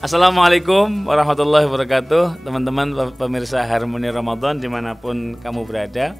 Assalamualaikum warahmatullahi wabarakatuh. Teman-teman pemirsa Harmoni Ramadan di mana pun kamu berada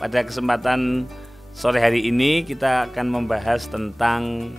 Pada kesempatan sore hari ini kita akan membahas tentang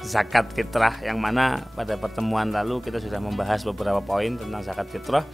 zakat fitrah Yang mana pada pertemuan lalu kita sudah membahas beberapa poin tentang zakat fitrah.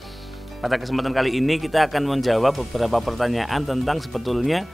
Pada kesempatan kali ini kita akan menjawab beberapa pertanyaan tentang sebetulnya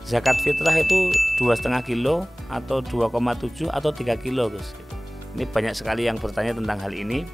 zakat fitrah itu dua setengah kilo atau 2,7 atau 3 kilo ini banyak sekali yang bertanya tentang hal ini.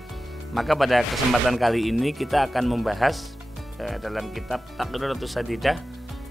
Maka pada kesempatan kali ini kita akan membahas eh, dalam kitab Taqriratus Sadidah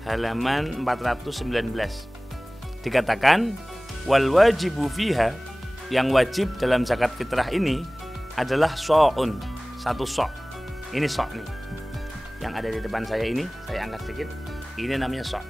halaman 419. Dikatakan wal wajibu fiha yang wajib dalam zakat fitrah ini adalah so'un, satu sok. Ini sok nih. Yang ada di depan saya ini, saya angkat sedikit. Ini namanya sok.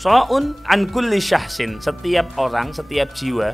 So'un an kulli syahsin, setiap orang, setiap jiwa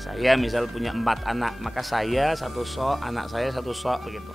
saya misal punya empat anak maka saya satu sok anak saya satu sok begitu.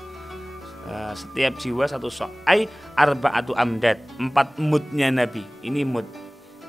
Eh, setiap jiwa satu sok. Ai arbaatu amdad empat mudnya nabi. Ini mud.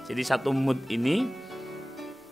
Jadi satu mud ini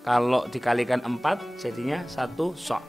kalau dikalikan empat jadinya satu sok.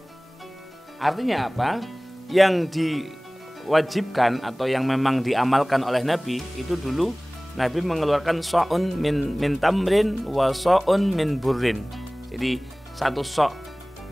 Artinya apa? Yang diwajibkan atau yang memang diamalkan oleh nabi itu dulu nabi mengeluarkan so'un min min tamrin wa so'un min burrin. Jadi satu sok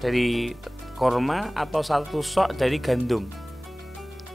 dari korma atau satu sok dari gandum.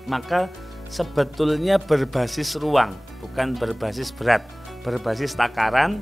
Maka sebetulnya berbasis ruang, bukan berbasis berat, berbasis takaran,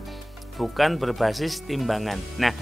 bukan berbasis timbangan. Nah,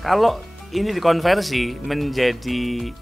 kalau ini dikonversi menjadi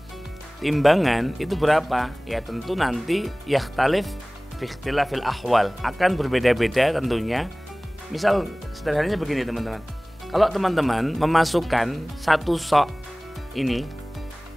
timbangan itu berapa? Ya tentu nanti yahtalif fil ahwal akan berbeda-beda tentunya. Misal sederhananya begini teman-teman kalau teman-teman memasukkan satu sok ini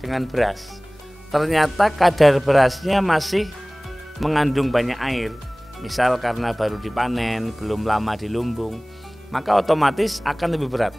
dengan beras, ternyata kadar berasnya masih mengandung banyak air. Misal karena baru dipanen, belum lama di lumbung, maka otomatis akan lebih berat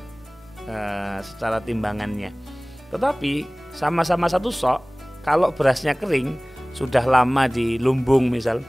e, secara timbangannya. Tetapi sama-sama satu sok, kalau berasnya kering, sudah lama di lumbung misal,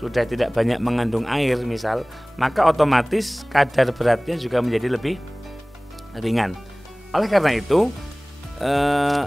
sudah tidak banyak mengandung air misal, maka otomatis kadar beratnya juga menjadi lebih ringan. Oleh karena itu, eh,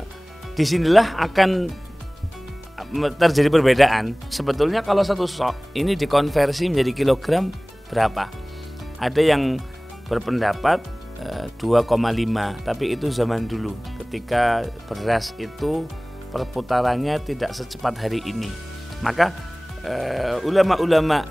di sinilah akan terjadi perbedaan. Sebetulnya kalau satu sok ini dikonversi menjadi kilogram berapa? Ada yang berpendapat eh, 2,5, tapi itu zaman dulu ketika beras itu perputarannya tidak secepat hari ini. Maka eh, ulama-ulama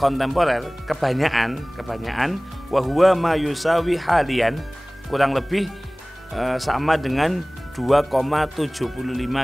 kontemporer kebanyakan kebanyakan wahwa mayusawi halian kurang lebih e, sama dengan 2,75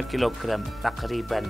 kg takriban.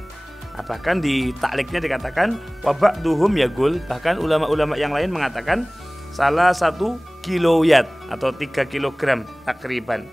Nah, bahkan di takliknya dikatakan wabak duhum ya gul. Bahkan ulama-ulama yang lain mengatakan salah satu kiloyat atau 3 kg takriban.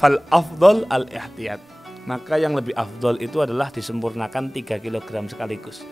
Fal afdol al ihtiyat. Maka yang lebih afdol itu adalah disempurnakan 3 kg sekaligus.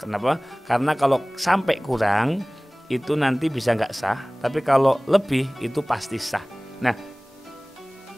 Kenapa? Karena kalau sampai kurang itu nanti bisa nggak sah, tapi kalau lebih itu pasti sah. Nah,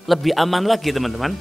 lebih aman lagi teman-teman.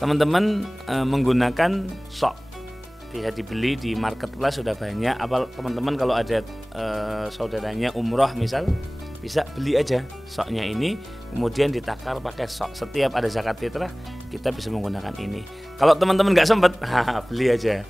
Teman-teman e, menggunakan sok. Bisa dibeli di marketplace sudah banyak. Apa teman-teman kalau ada e, saudaranya umroh misal bisa beli aja soknya ini kemudian ditakar pakai sok. Setiap ada zakat fitrah kita bisa menggunakan ini. Kalau teman-teman nggak sempet beli aja.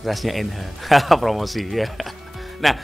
Rasnya NH promosi ya. Nah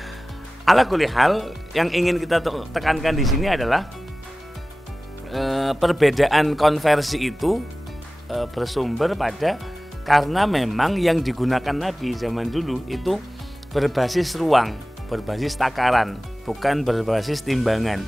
ala kulihal yang ingin kita tekankan di sini adalah e, perbedaan konversi itu e, bersumber pada karena memang yang digunakan Nabi zaman dulu itu berbasis ruang, berbasis takaran, bukan berbasis timbangan.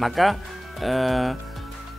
Maka e,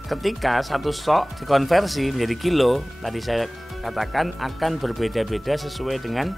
ketika satu sok dikonversi menjadi kilo, tadi saya katakan akan berbeda-beda sesuai dengan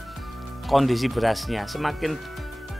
kondisi berasnya. Semakin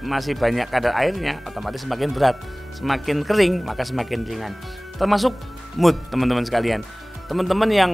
masih banyak kadar airnya, otomatis semakin berat. Semakin kering, maka semakin ringan. Termasuk mood teman-teman sekalian. Teman-teman yang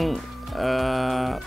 uh,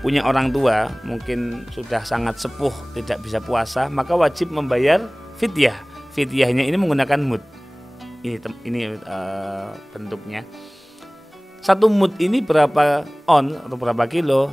punya orang tua mungkin sudah sangat sepuh tidak bisa puasa maka wajib membayar fidyah. Fidyahnya ini menggunakan mood. Ini ini uh, bentuknya. Satu mood ini berapa on atau berapa kilo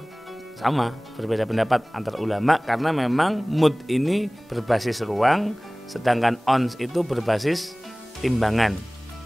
sama berbeda pendapat antar ulama karena memang mood ini berbasis ruang sedangkan ons itu berbasis timbangan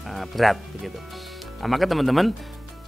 Eh, berat begitu. Nah, maka teman-teman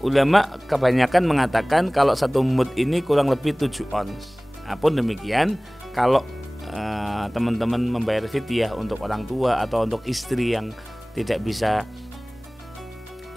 ulama kebanyakan mengatakan kalau satu mut ini kurang lebih 7 ons. Nah, pun demikian kalau uh, teman-teman membayar fidyah untuk orang tua atau untuk istri yang tidak bisa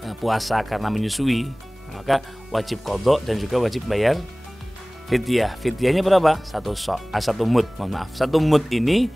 uh, puasa karena menyusui, maka wajib kodok dan juga wajib bayar fidyah. Fidyahnya berapa? Satu sok, ah, satu mut, mohon maaf. Satu mut ini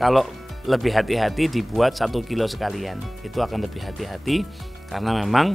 kalau lebih hati-hati dibuat satu kilo sekalian, itu akan lebih hati-hati karena memang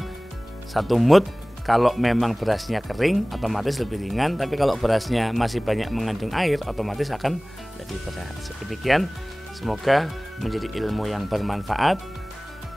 satu mut kalau memang berasnya kering otomatis lebih ringan tapi kalau berasnya masih banyak mengandung air otomatis akan lebih berat demikian semoga menjadi ilmu yang bermanfaat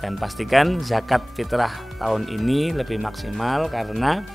dan pastikan zakat fitrah tahun ini lebih maksimal karena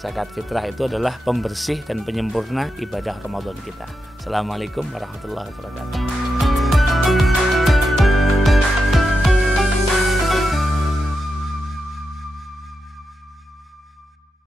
zakat fitrah itu adalah pembersih dan penyempurna ibadah Ramadan kita. Assalamualaikum warahmatullahi wabarakatuh.